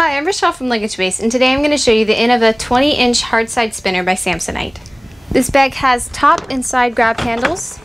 I'm Rochelle from Luggage Base, and today I'm going to show you the Inova 20-inch hard side spinner by Samsonite. This bag has top and side grab handles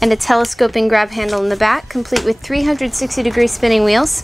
and a telescoping grab handle in the back, complete with 360 degree spinning wheels.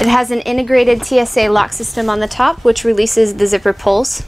It has an integrated TSA lock system on the top, which releases the zipper pulls.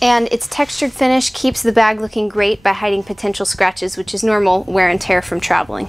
And its textured finish keeps the bag looking great by hiding potential scratches, which is normal wear and tear from traveling.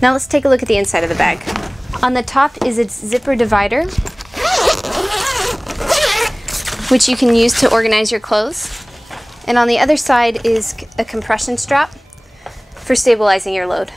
Now let's take a look at the inside of the bag. On the top is its zipper divider, which you can use to organize your clothes. And on the other side is a compression strap for stabilizing your load.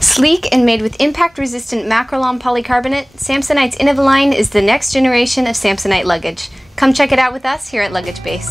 Sleek and made with impact-resistant Makrolon polycarbonate, Samsonite's Inova line is the next generation of Samsonite luggage. Come check it out with us here at Luggage Base.